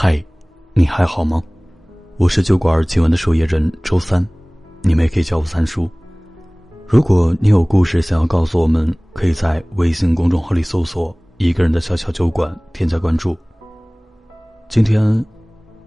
嗨，你还好吗？我是酒馆今晚的守夜人周三，你们也可以叫我三叔。如果你有故事想要告诉我们，可以在微信公众号里搜索“一个人的小小酒馆”，添加关注。今天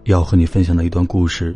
要和你分享的一段故事，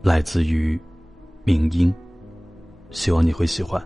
来自于明英，希望你会喜欢。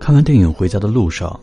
看完电影回家的路上。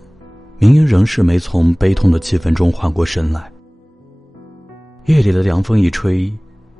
明英仍是没从悲痛的气氛中缓过神来。夜里的凉风一吹，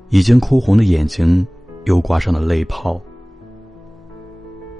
已经哭红的眼睛又挂上了泪泡。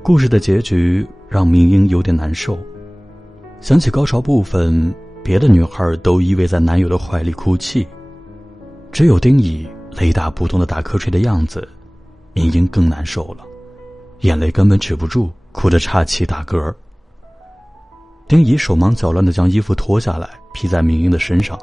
故事的结局让明英有点难受。想起高潮部分，别的女孩都依偎在男友的怀里哭泣，只有丁乙雷打不动的打瞌睡的样子，明英更难受了，眼泪根本止不住，哭得岔气打嗝。丁乙手忙脚乱的将衣服脱下来披在明英的身上，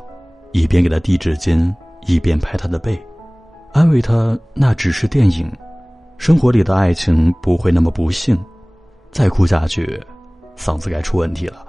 一边给她递纸巾，一边拍她的背，安慰她那只是电影，生活里的爱情不会那么不幸。再哭下去，嗓子该出问题了。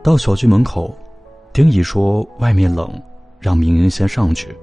到小区门口，丁乙说外面冷，让明英先上去。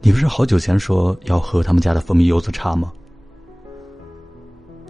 你不是好久前说要喝他们家的蜂蜜柚子茶吗？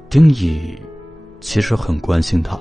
丁乙。其实很关心他，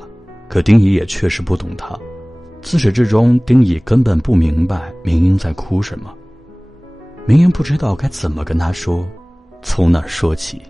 可丁乙也确实不懂他。自始至终，丁乙根本不明白明英在哭什么。明英不知道该怎么跟他说，从哪儿说起。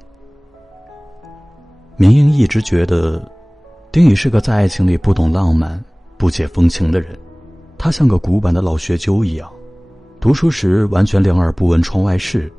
明英一直觉得，丁乙是个在爱情里不懂浪漫、不解风情的人。他像个古板的老学究一样，读书时完全两耳不闻窗外事，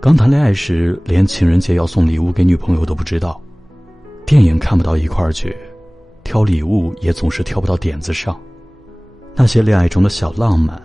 刚谈恋爱时连情人节要送礼物给女朋友都不知道。电影看不到一块儿去，挑礼物也总是挑不到点子上。那些恋爱中的小浪漫，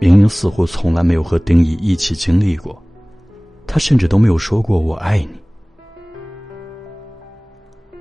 明明似乎从来没有和丁乙一起经历过。他甚至都没有说过“我爱你”。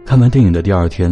看完电影的第二天，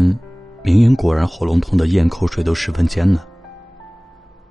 明英果然喉咙痛的咽口水都十分艰难。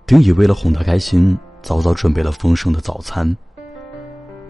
丁乙为了哄她开心，早早准备了丰盛的早餐。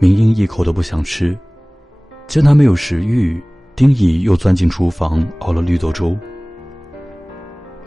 明英一口都不想吃，见他没有食欲。丁乙又钻进厨房熬了绿豆粥。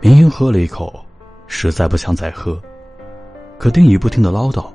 明英喝了一口，实在不想再喝，可丁乙不停的唠叨，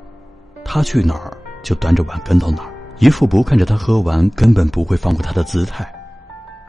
他去哪儿就端着碗跟到哪儿，一副不看着他喝完根本不会放过他的姿态。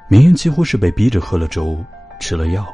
明英几乎是被逼着喝了粥，吃了药。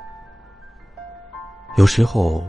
有时候，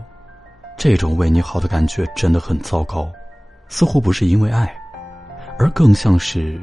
这种为你好的感觉真的很糟糕，似乎不是因为爱，而更像是。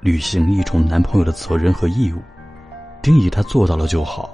履行一种男朋友的责任和义务，丁乙他做到了就好，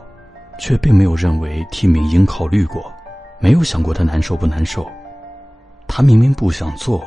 却并没有认为替敏英考虑过，没有想过他难受不难受。他明明不想做，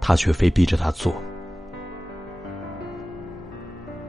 他却非逼着他做。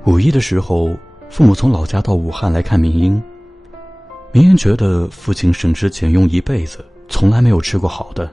五一的时候，父母从老家到武汉来看明英，明英觉得父亲省吃俭用一辈子，从来没有吃过好的，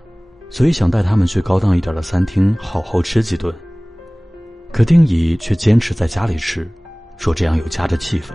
所以想带他们去高档一点的餐厅好好吃几顿。可丁乙却坚持在家里吃，说这样有家的气氛。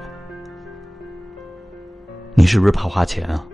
你是不是怕花钱啊？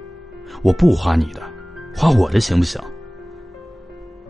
我不花你的，花我的行不行？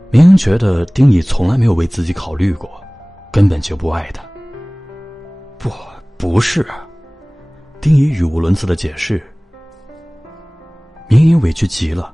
明明觉得丁乙从来没有为自己考虑过，根本就不爱他。不，不是。丁乙语无伦次的解释。明英委屈极了。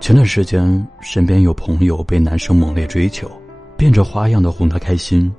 前段时间，身边有朋友被男生猛烈追求。变着花样的哄她开心，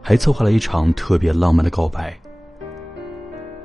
还策划了一场特别浪漫的告白。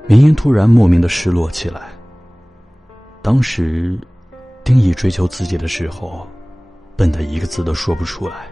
明英突然莫名的失落起来。当时，丁乙追求自己的时候，笨的一个字都说不出来，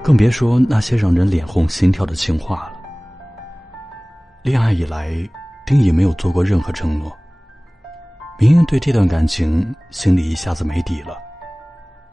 更别说那些让人脸红心跳的情话了。恋爱以来，丁乙没有做过任何承诺。明英对这段感情心里一下子没底了。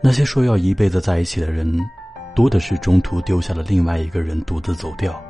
那些说要一辈子在一起的人。多的是中途丢下了另外一个人独自走掉，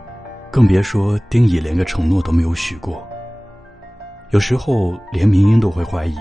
更别说丁乙连个承诺都没有许过。有时候连明英都会怀疑，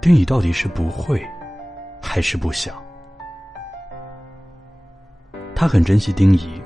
丁乙到底是不会，还是不想。他很珍惜丁乙，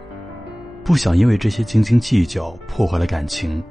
不想因为这些斤斤计较破坏了感情。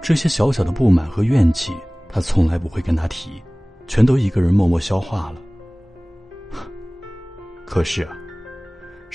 这些小小的不满和怨气，他从来不会跟他提，全都一个人默默消化了。可是啊。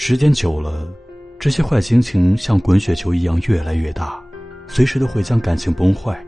时间久了，这些坏心情像滚雪球一样越来越大，随时都会将感情崩坏。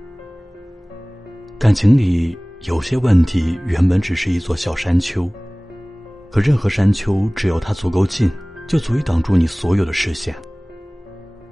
感情里有些问题原本只是一座小山丘，可任何山丘只有它足够近，就足以挡住你所有的视线。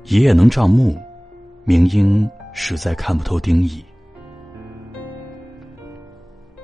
一夜能障目，明英实在看不透丁乙。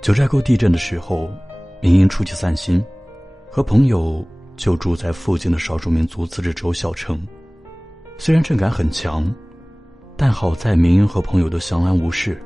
九寨沟地震的时候，明英出去散心，和朋友就住在附近的少数民族自治州小城。虽然震感很强，但好在明英和朋友都相安无事。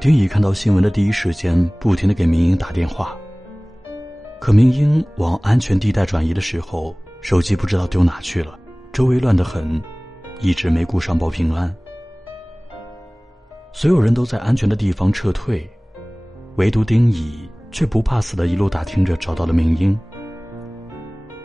丁乙看到新闻的第一时间，不停的给明英打电话。可明英往安全地带转移的时候，手机不知道丢哪去了，周围乱得很，一直没顾上报平安。所有人都在安全的地方撤退，唯独丁乙却不怕死的一路打听着找到了明英。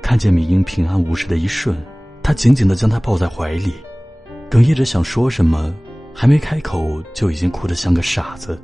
看见明英平安无事的一瞬，他紧紧的将她抱在怀里，哽咽着想说什么。还没开口，就已经哭得像个傻子。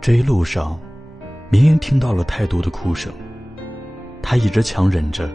这一路上，明英听到了太多的哭声，她一直强忍着。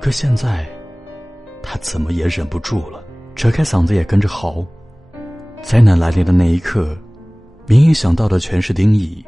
可现在，她怎么也忍不住了，扯开嗓子也跟着嚎。灾难来临的那一刻，明英想到的全是丁乙。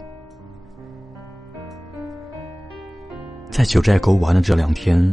在九寨沟玩的这两天，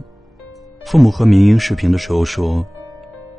父母和明英视频的时候说。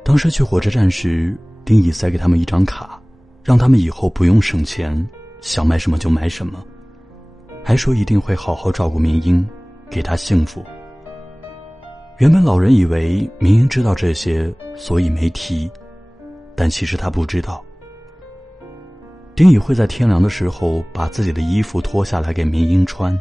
当时去火车站时，丁乙塞给他们一张卡，让他们以后不用省钱，想买什么就买什么，还说一定会好好照顾明英，给她幸福。原本老人以为明英知道这些，所以没提，但其实他不知道。丁乙会在天凉的时候把自己的衣服脱下来给明英穿，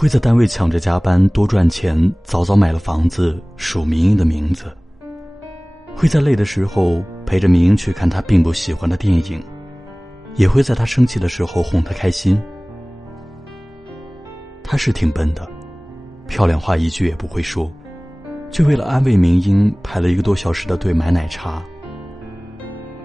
会在单位抢着加班多赚钱，早早买了房子，署明英的名字。会在累的时候陪着明英去看他并不喜欢的电影，也会在他生气的时候哄他开心。他是挺笨的，漂亮话一句也不会说，却为了安慰明英排了一个多小时的队买奶茶。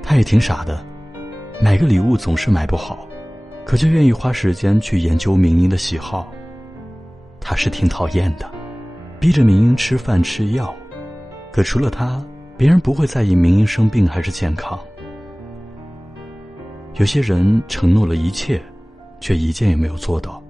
他也挺傻的，买个礼物总是买不好，可却愿意花时间去研究明英的喜好。他是挺讨厌的，逼着明英吃饭吃药，可除了他。别人不会在意明英生病还是健康。有些人承诺了一切，却一件也没有做到。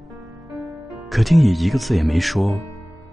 可丁乙一个字也没说，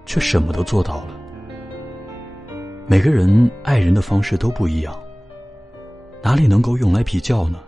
却什么都做到了。每个人爱人的方式都不一样，哪里能够用来比较呢？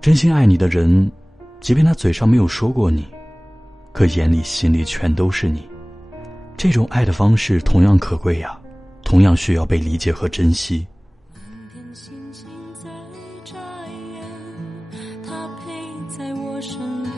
真心爱你的人，即便他嘴上没有说过你，可眼里心里全都是你。这种爱的方式同样可贵呀。同样需要被理解和珍惜。满天星星在眨眼，他陪在我身边。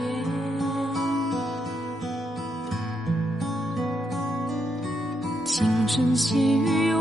轻声细雨，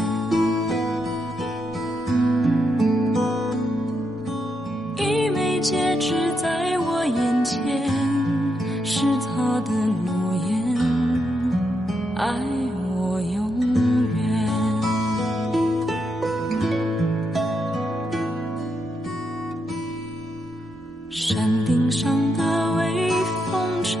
上的微风吹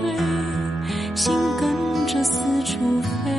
心跟着四处飞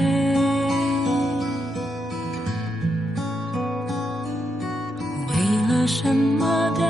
为了什么掉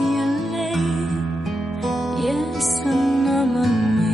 眼泪夜色那么美。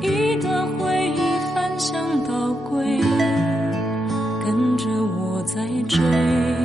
一段回忆翻箱倒柜跟着我在追。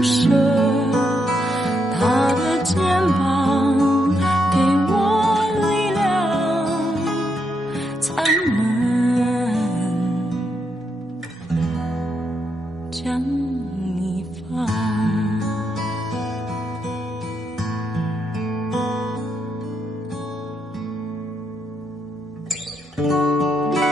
不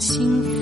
幸福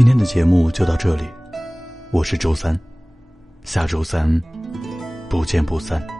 今天的节目就到这里我是周三下周三不见不散。